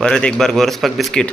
परत एक बार गोरस पाक बिस्किट?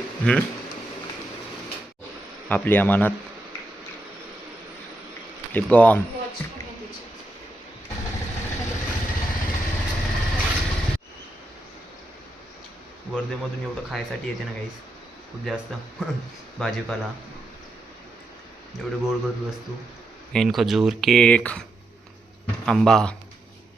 आपली अमानत. लिप बॉम वर्धेमधून एवढं खायसाठी येते ना काहीच खूप जास्त. भाजीपाला. एवढं गोड गोड वस्तू. पेन खजूर केक आंबा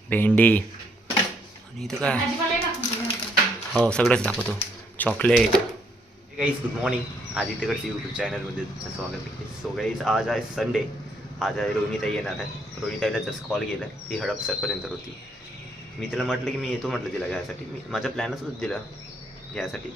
भेंडी. आणि इथं काय? हो सगळंच दाखवतो. चॉकलेट. गाईज गुड मॉर्निंग आदित्यकडचे यूट्यूब चॅनलमध्ये तुमचं स्वागत आहे सो गाईज आज आहे संडे आज आहे रोहिणीताई येणार आहे रोहिणीताईला जस्ट कॉल केला आहे ती हडपसरपर्यंत होती. मी तिला म्हटलं की मी येतो म्हटलं तिला घ्यायसाठी. मी माझा प्लॅनच होता तिला घ्यायसाठी.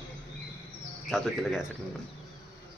जातो तिला घ्यायसाठी मी पण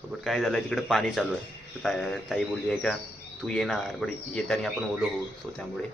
सोबत काय झालं तिकडे पाणी चालू आहे. ताई ताई बोलली आहे का तू येणार बट येताना आपण ओलो हो सो त्यामुळे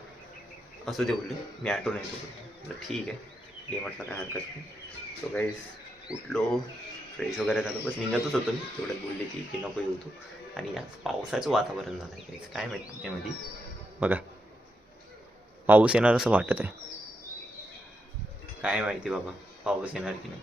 असू दे बोलले. मी ॲटोन येतो. बोलले ठीक आहे. हे म्हटलं काय हरकत नाही. सो गाईज उठलो फ्रेश वगैरे झालो. बस निघतच होतो मी. तेवढ्यात बोलली ती की नको येऊ तू. आणि आज पावसाचं वातावरण झालं आहे काय माहिती पुण्यामध्ये बघा. पाऊस येणार असं वाटत आहे. काय माहिती बाबा पाऊस येणार की नाही.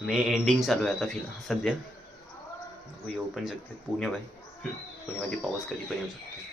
मे एंडिंग चालू आहे आता फिलहाल. सध्या. नको येऊ पण शकते. पुणे बाय पुण्यामध्ये पाऊस कधी पण येऊ शकते.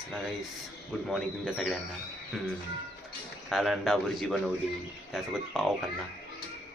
चला गाईस गुड मॉर्निंग तुमच्या सगळ्यांना. काल अंडा भुर्जी बनवली. त्यासोबत पाव खाल्ला.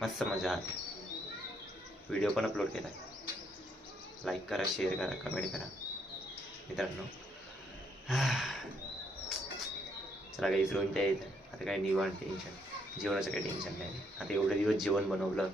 मस्त मजा आली. व्हिडिओ पण अपलोड केला. लाईक करा शेअर करा कमेंट करा. मित्रांनो. चला काही रोहित त्या आता काही निवाण टेन्शन जेवणाचं काही टेन्शन नाही. आता एवढे दिवस जेवण बनवलं.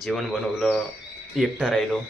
जेवण बनवलं एकटा राहिलो.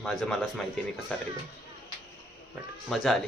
माझं मलाच माहिती आहे मी कसा राहिलो. बट मजा आली.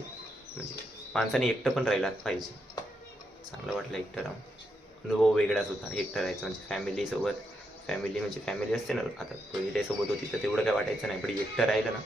म्हणजे माणसाने एकटं पण राहिला पाहिजे. चांगलं वाटलं एकटं राहून. अनुभव वेगळाच होता. एकटं राहायचं म्हणजे फॅमिलीसोबत फॅमिली म्हणजे फॅमिली असते ना. आता कोणी होती तर तेवढं काय वाटायचं नाही पण एकटं राहिलं ना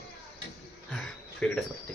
वेगळंच वाटते.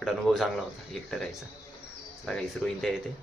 पण अनुभव चांगला होता एकटं राहायचा. चला काही रोईन त्या येते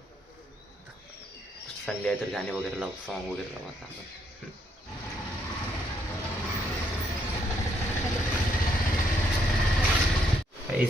संडे आहे तर गाणे वगैरे लावू सॉन्ग वगैरे लावू आता आपण.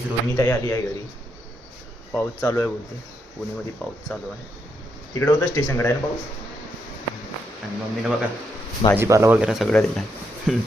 रोहिणी ताई आली आहे घरी. पाऊस चालू आहे बोलते. पुणेमध्ये पाऊस चालू आहे. तिकडे होतं स्टेशनकडे आहे ना पाऊस? आणि मम्मीनं बघा भाजीपाला वगैरे सगळं दिलं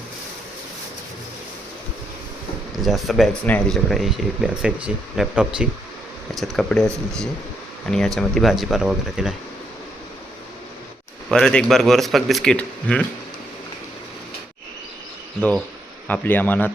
जास्त बॅग्स नाही आहे तिच्याकडे ही एक बॅग्स आहे तिची लॅपटॉपची याच्यात कपडे असेल तिचे. आणि याच्यामध्ये भाजीपाला वगैरे दिला आहे. परत एक बार गोरस पाक बिस्किट? दो आपली अमानत.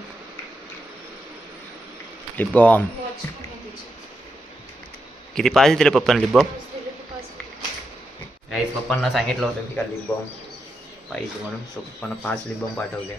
लिप बॉम वॉच पण आहे त्याच्यात किती पाच दिले पप्पाने लिप बॉम दिले तर पाच काहीच पप्पांना सांगितलं होतं की का लिप बॉम पाहिजे म्हणून. सो पप्पांना पाच लिप बॉम पाठवले.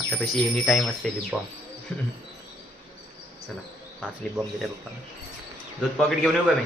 आतापाशी एनी टाईम असते लिप बॉम चला पाच लिप बॉम दिले पप्पांना. दूध पॉकेट घेऊन येऊ का मी.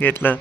घेतलं.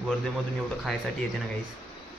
वर्धेमधून एवढं खायसाठी येते ना काहीच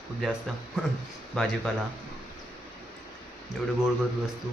खूप जास्त. भाजीपाला. एवढं गोड गोड वस्तू.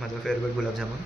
माझा फेवरेट गुलाबजामुन.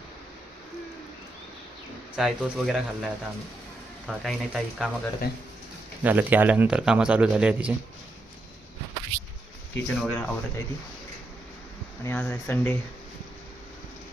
चाय तोच वगैरे खाल्ला आहे आता आम्ही. काही नाही ताई कामं करते. झालं ती आल्यानंतर कामं चालू झाली आहे तिचे. किचन वगैरे आवडत आहे ती. आणि आज आहे संडे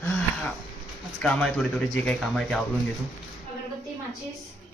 आज काम आहे थोडे थोडे जे काही काम आहे ते आवरून देतो.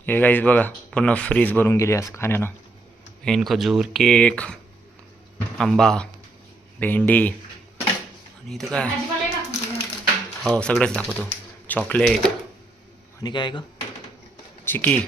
हे काहीच बघा पूर्ण फ्रीज भरून गेली आज खाण्यानं. पेन खजूर केक आंबा. भेंडी. आणि इथं काय? हो सगळंच दाखवतो. चॉकलेट. आणि काय का चिकी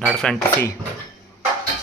डाळ फॅन्टसी.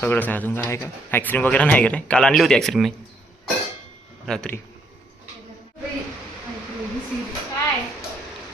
सगळंच आहे अजून. काय आहे का आईस्क्रीम वगैरे नाही का रे. काल आणली होती आईस्क्रीम मी. रात्री.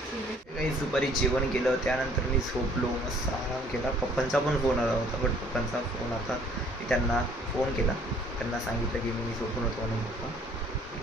काही दुपारी जेवण केलं त्यानंतर मी झोपलो मस्त आराम केला. पप्पांचा पण फोन आला होता बट पप्पांचा फोन आता मी त्यांना फोन केला. त्यांना सांगितलं की मी झोपून होतो म्हणून पप्पा.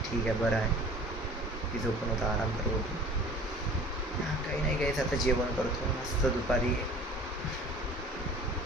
ठीक आहे बरं आहे. मी झोपून होता आराम करत होतो. काही नाही काहीच आता जेवण करतो. मस्त दुपारी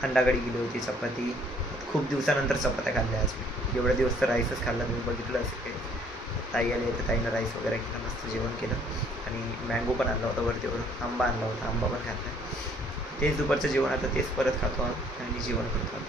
अंडाकडी गेली होती चपाती. खूप दिवसानंतर चपात्या खाल्ल्या आज. एवढ्या दिवस तर राईसच खाल्ला मी बघितलं असं काही ताई आली तर ताईनं राईस वगैरे केलं मस्त जेवण केलं. आणि मँगो पण आणला होता वरतीवर आंबा आणला होता आंबा पण खाल्ला तेच दुपारचं जेवण आता तेच परत खातो आणि जेवण करतो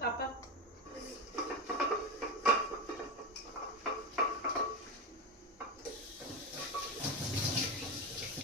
कापा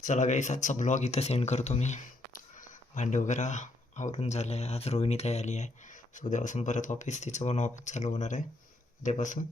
चला गाईस आजचा ब्लॉग इथं सेंड करतो मी. भांडे वगैरे. आवरून झालं आहे आज रोहिणी ताई आली आहे. सो उद्यापासून परत ऑफिस तिचं पण ऑफिस चालू होणार आहे. उद्यापासून.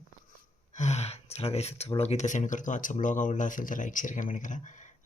हां चला गाईस आजचा ब्लॉग इथं सेंड करतो. आजचा ब्लॉग आवडला असेल तर लाईक शेअर कमेंट करा.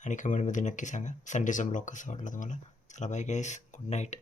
आणि कमेंटमध्ये नक्की सांगा. संडेचा ब्लॉग कसा वाटला तुम्हाला? चला बाय गाईस गुड नाईट